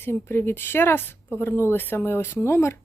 Всім привіт ще раз. Повернулися ми ось в номер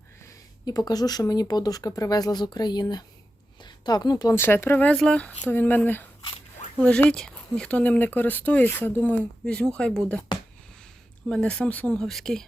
і покажу, що мені подружка привезла з України. Так, ну планшет привезла, то він в мене лежить, ніхто ним не користується. Думаю, візьму, хай буде. У мене самсунговський.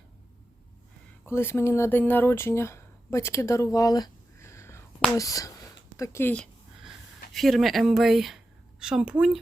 Колись мені на день народження батьки дарували. Ось такий фірми MV шампунь.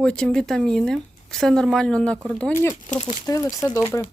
Потім вітаміни. Все нормально на кордоні. Пропустили, все добре.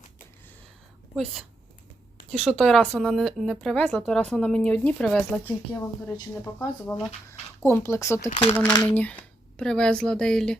Ось. Ті, що той раз вона не, не привезла, той раз вона мені одні привезла, тільки я вам, до речі, не показувала. Комплекс отакий вона мені привезла дейлі.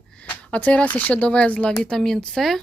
А цей раз ще довезла вітамін С,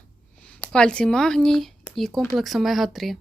кальцій магній і комплекс омега-3.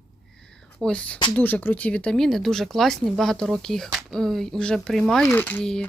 Ось дуже круті вітаміни, дуже класні. Багато років їх е, вже приймаю і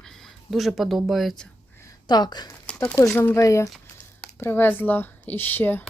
дуже подобається. Так, також з Амвея привезла іще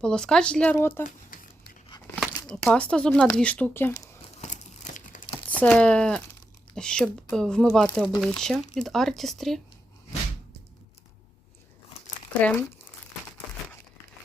полоскач для рота. Паста зубна дві штуки. Це щоб е, вмивати обличчя від Artistry. Крем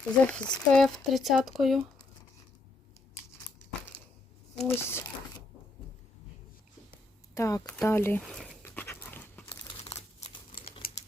з SPF 30. Ось. Так, далі.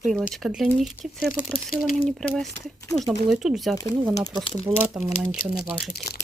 Пилочка для нігтів. Це я попросила мені привезти. Можна було і тут взяти, ну вона просто була, там вона нічого не важить.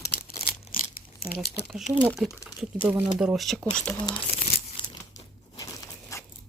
Зараз покажу. Ну, і тут би вона дорожче коштувала.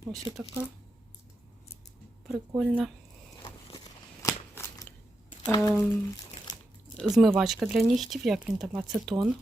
Ось така. Прикольна. Ем, змивачка для нігтів, як він там, ацетон.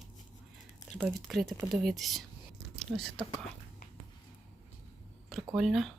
Треба відкрити, подивитись. Ось така. Прикольна.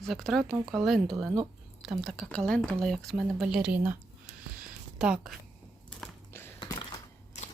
З календули. Ну, там така календула, як з мене балеріна. Так.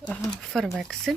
Е, Фервекси.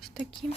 Ось такі.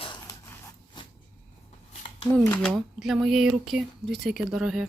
Муміо для моєї руки. Дивіться, яке дороге.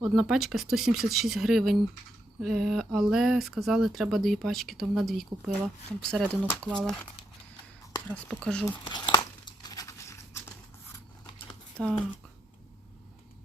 Одна пачка 176 гривень. Е, Але сказали, треба дві пачки, то на дві купила. Там всередину вклала. Зараз покажу. Так.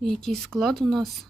Який склад у нас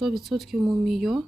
100% муміо.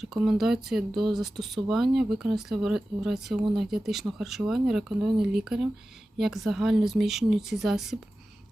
Рекомендації до застосування використання в раціонах дієтичного харчування рекомендований лікарем як загально зміщуючий засіб,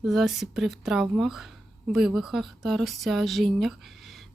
засіб при травмах, вивихах та розтяжіннях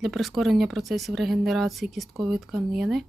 для прискорення процесів регенерації кісткової тканини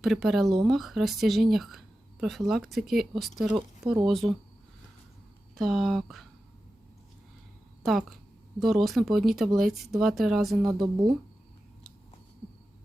при переломах, розтяжіннях профілактики остеропорозу. Так. Так, дорослим по одній таблиці 2-3 рази на добу.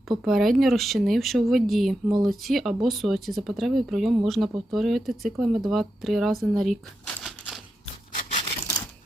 Попередньо розчинивши в воді, молоці або соці. За потребою прийом можна повторювати циклами 2-3 рази на рік.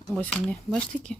Ось вони, бачите які?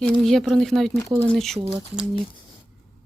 Я, я про них навіть ніколи не чула, це мені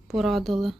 порадили.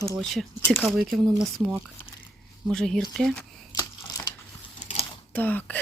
Коротше, цікаво, яке воно на смак. Може гірке. Так.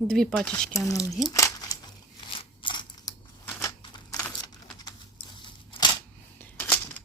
Дві пачечки аналогін.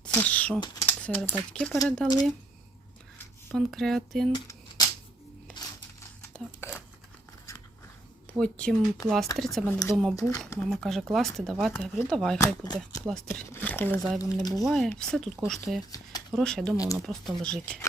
Це що? Це батьки передали панкреатин. Так. Потім пластир. Це в мене вдома був. Мама каже, класти давати. Я говорю, давай, хай буде. Пластир ніколи зайвим не буває. Все тут коштує гроші, я думаю, воно просто лежить.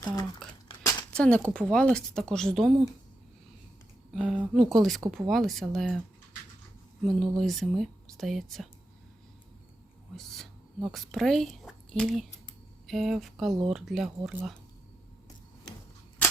Так. Це не купувалось, це також з дому. Е, Ну, колись купувалися, але минулої зими, здається. Ось нокспрей і евкалор для горла.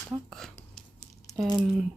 Так. Ем,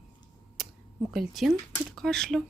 мукальтін від кашлю.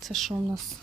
Це що у нас?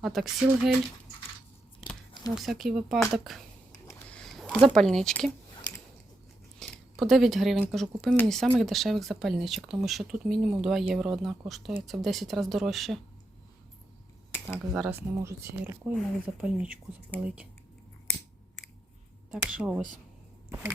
Атаксіл гель. На всякий випадок. Запальнички. По 9 гривень, кажу, купи мені самих дешевих запальничок, тому що тут мінімум 2 євро одна коштує. Це в 10 разів дорожче. Так, зараз не можу цією рукою навіть запальничку запалити. Так що ось,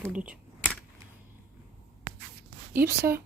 будуть. І все.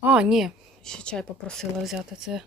А, ні, ще чай попросила взяти. Це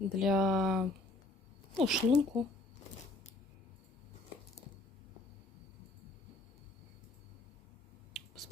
для ну, шлунку.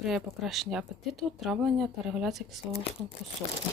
Сприяє покращенню апетиту, травлення та регуляції кислого соку.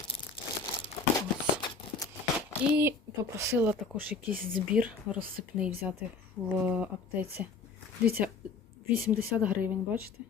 І попросила також якийсь збір розсипний взяти в аптеці. Дивіться, 80 гривень, бачите?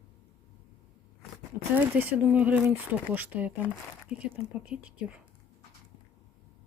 Це десь, я думаю, гривень 100 коштує. Там скільки там пакетиків?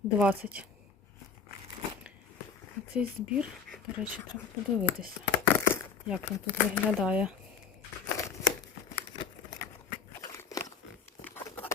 20. А Цей збір, до речі, треба подивитися, як він тут виглядає.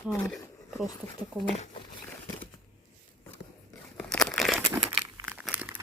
А, просто в такому.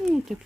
Ну, типу.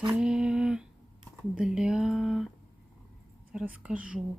Це для. Зараз скажу.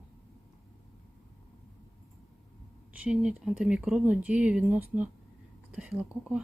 Чинять антимікробну дію відносно стафілокока,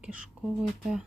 кишкової та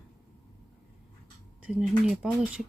тижньої паличок.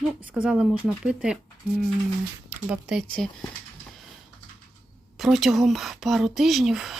Ну, сказали, можна пити в аптеці протягом пару тижнів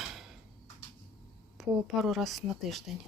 по пару раз на тиждень.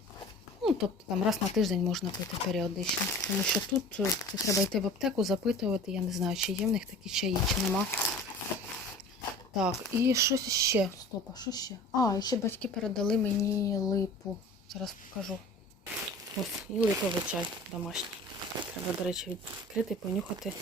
Ну, тобто там раз на тиждень можна пити періодично. Тому що тут е, це треба йти в аптеку, запитувати. Я не знаю, чи є в них такі чаї, чи нема. Так, і щось ще. Стоп, а що ще? А, і ще батьки передали мені липу. Зараз покажу. Ось, і липовий чай домашній. Треба, до речі, відкрити, понюхати,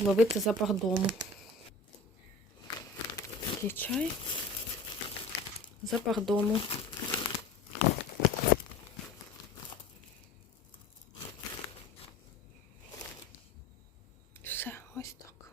ловити запах дому. Такий чай. Запах дому. Все, ось так.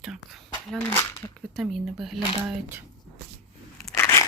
Так, глянемо, як вітаміни виглядають.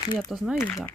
Я то знаю як.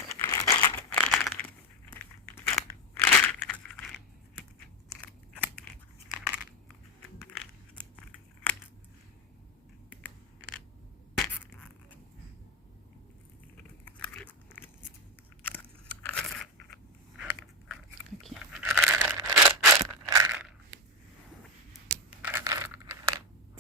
Такі.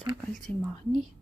Це кальцій магній.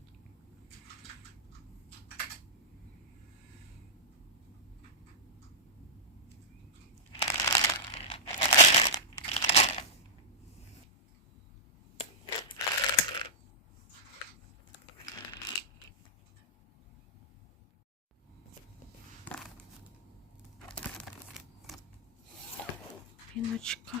Піночка.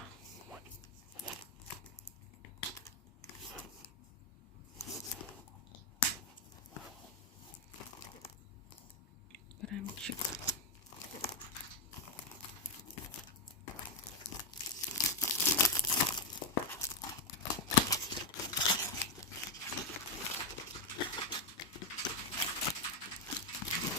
Кремчик.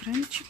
Кремчик.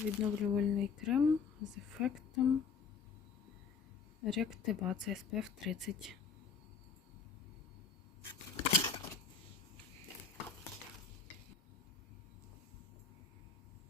Відновлювальний крем з ефектом реактивації SPF 30.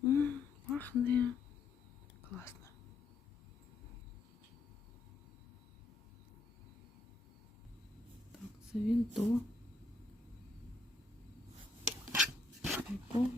М, Пахне класно. Так, це він до якого?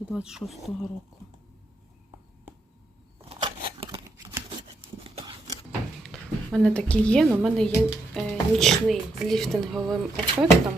До 26-го року. У мене такі є, але в мене є е, нічний з ліфтинговим ефектом.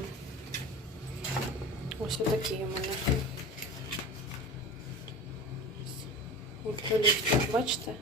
Ось отакий у мене. Ультраліфтинг, бачите?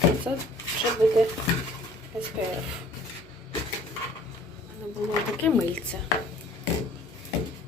Це вже буде SPF. У мене було таке мильце.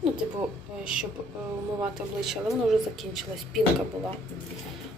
Ну, типу, е, щоб е, умивати обличчя, але воно вже закінчилось. Пінка була.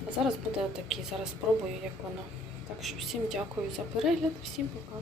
А зараз буде отакий. Зараз спробую, як воно. Так що всім дякую за перегляд, всім пока.